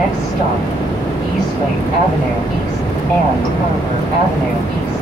Next stop, Eastlake Avenue East and Harbor Avenue East.